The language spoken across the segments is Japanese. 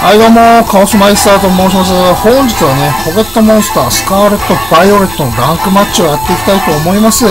はいどうも、カオスマイスターと申します。本日はね、ポケットモンスター、スカーレット、バイオレットのランクマッチをやっていきたいと思います。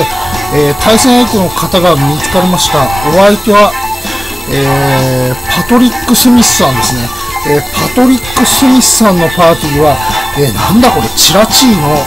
えー、対戦相手の方が見つかりました。お相手は、えー、パトリック・スミスさんですね。えー、パトリック・スミスさんのパーティーは、えー、なんだこれ、チラチーの、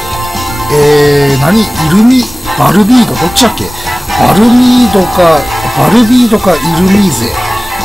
えー、何イルミ、バルビード、どっちだっけ？バルミードか、バルビードかイルミーゼ。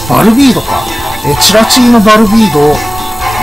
バルビードか。えチラチーのバルビード、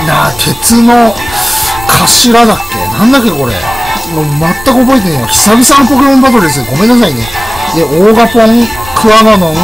な鉄の頭だっけ？なんだっけこれ。もう全く覚えてねえよ。久々のポケモンバトルですよ。ごめんなさいね。で、オーガポン、クワガノン、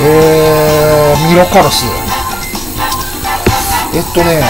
えー、ミロカラス。えっとね、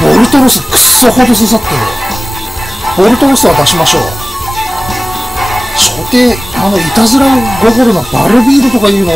ボルトロスくっそほど刺さってる。ボルトロスは出しましょう。初手、あの、いたずら心のバルビードとかいうの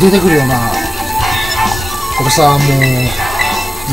出てくるよな。これさ、もう、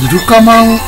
イルカマン、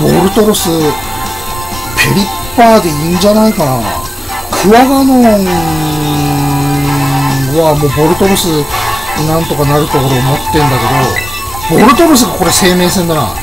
ボルトロス、ペリッパーでいいんじゃないかな。クワガノンはもうボルトロスなんとかなるところを持ってんだけど、ボルトロスがこれ生命線だな。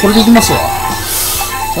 これでいきますわ。あ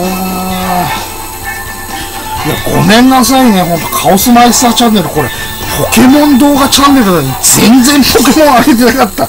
ーいや、ごめんなさいね。ほんと、カオスマイスターチャンネル、これ、ポケモン動画チャンネルなのに全然ポケモン上げてなかった。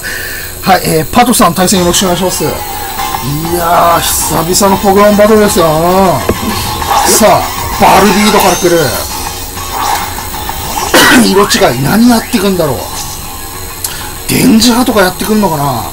はい、えー、パトさん対戦よろしくお願いします。いやー、久々のポケモンバトルですよ。さあ、バルビードから来る。色違い、何やってくんだろう。電磁波とかやってくんのかな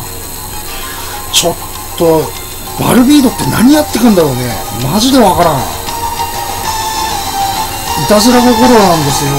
ちょっと、バルビードって何やってくんだろうね。マジでわからん。いたずら心なんですよ。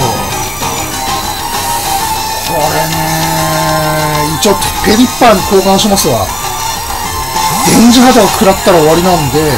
これね一応ペリッパーに交換しますわ。電磁波で食らったら終わりなんで。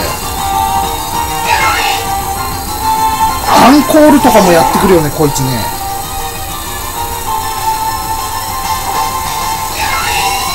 アンコールとかもやってくるよねこいつね。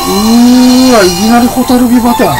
うーわいきなりホタルビバタン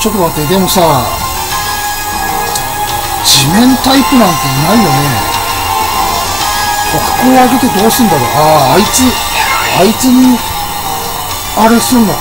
ちょっと待ってでもさ地面タイプなんていないよね。こを上げてどうすんだろうああ、あいつ、あいつに、あれすんのか。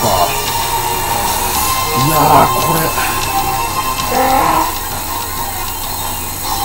いや、これ。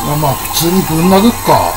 まあまあ、普通にぶん殴っか。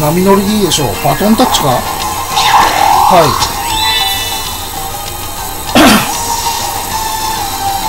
波乗りでいいでしょう。バトンタッチかはい。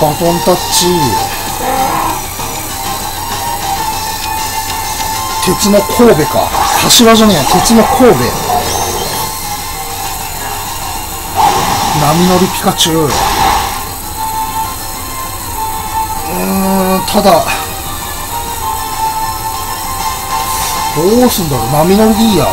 バトンタッチ。鉄の神戸か。柱じゃねえや、鉄の神戸。波乗りピカチュウ。うーん、ただ、どうすんだろう、波乗りでいいや。メ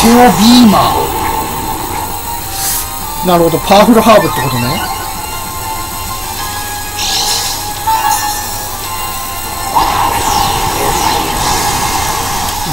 テオビーマー。なるほど、パワフルハーブってことね。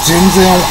全然 OK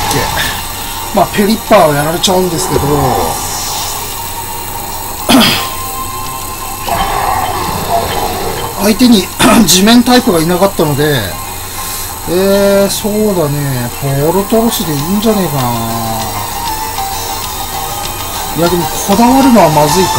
まあペリッパーはやられちゃうんですけど。相手に 地面タイプがいなかったのでえー、そうだね。ボルトロスでいいんじゃねえかな。いやでもこだわるのはまずいか。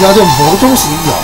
いやでもボルトロスでいいや。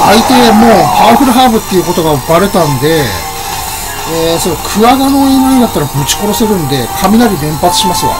相手もうパワフルハーブっていうことがバレたんで、えー、それクワガノいないだったらぶち殺せるんで、雷連発しますわ。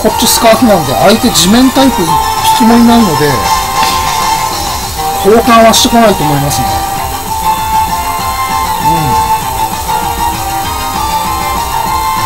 こっちスカーフなんで、相手地面タイプ1匹もいないので、交換はしてこないと思いますね。うん。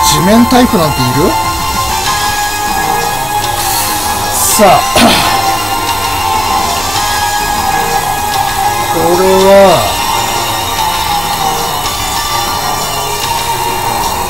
地面タイプなんている？さあ、これは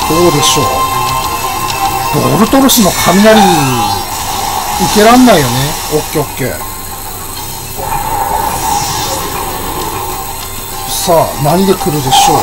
どうでしょう。ボルトロスの雷いけらんないよね。オッケーオッケー。さあ何で来るでしょう。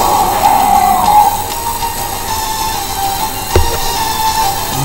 う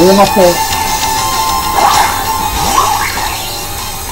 ん。オーガポン。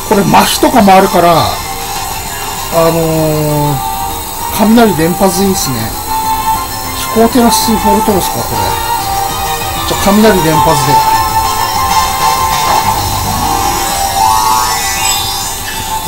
これ麻痺とかもあるから、あのー、雷連発いいっすね。飛行テラスフォルトロスか、これ。じゃあ、雷連発で。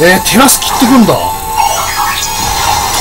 えー、テラス切ってくんだ。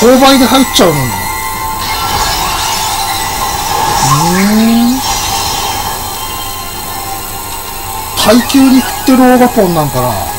当倍で入っちゃうのに。うーん。耐久に振ってるオーガポンなんかな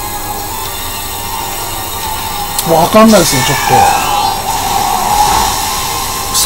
わかんないですね、ちょっと。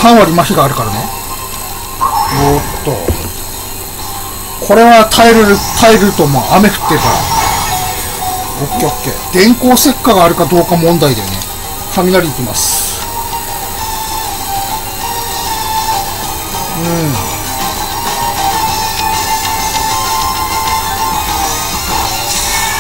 3割麻痺があるからね。おっと。これは耐える、耐えると思う。雨降ってるから。オッケーオッケー。電光石火があるかどうか問題だよね。雷いきます。うん。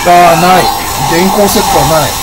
ああ、ない。電光石火はない。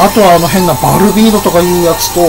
あとはあの変なバルビードとかいうやつと、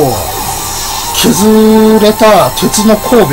削れた鉄の神戸。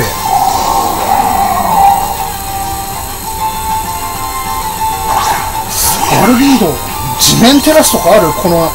バルビード、地面テラスとかあるこの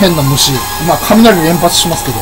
変な虫。まあ、雷連発しますけど。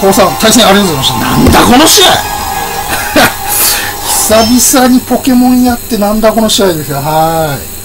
コウさん、対戦ありがとうございました。なんだこの試合 久々にポケモンやってなんだこの試合ですよ。はい。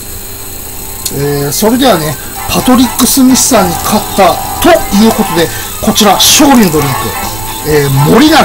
えー、それではね、パトリック・スミスさんに勝ったということで、こちら、勝利のドリンク、えー、森永、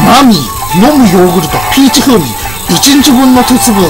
マミー、飲むヨーグルト、ピーチ風味、1日分の鉄分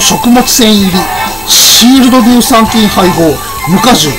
食物繊維入り、シールド乳酸菌配合、無果汁、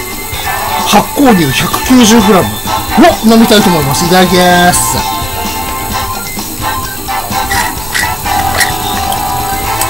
発酵乳 190g を飲みたいと思います。いただきます。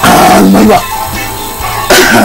あー、うまいわ。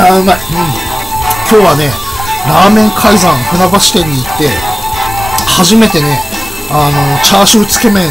あー、うまい。うん。今日はね、ラーメン海山船橋店に行って、初めてね、あの、チャーシューつけ麺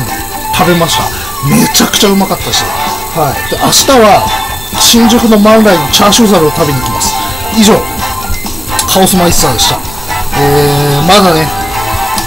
食べました。めちゃくちゃうまかったし。はい。で、明日は、新宿のマンライのチャーシューザルを食べに行きます。以上、カオスマイスターでした。えー、まだね、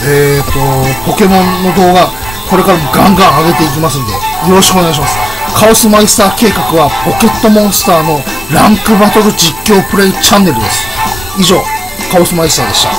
えーと、ポケモンの動画、これからもガンガン上げていきますんで、よろしくお願いします。カオスマイスター計画は、ポケットモンスターのランクバトル実況プレイチャンネルです。以上、カオスマイスターでした。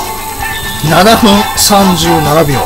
7分37秒。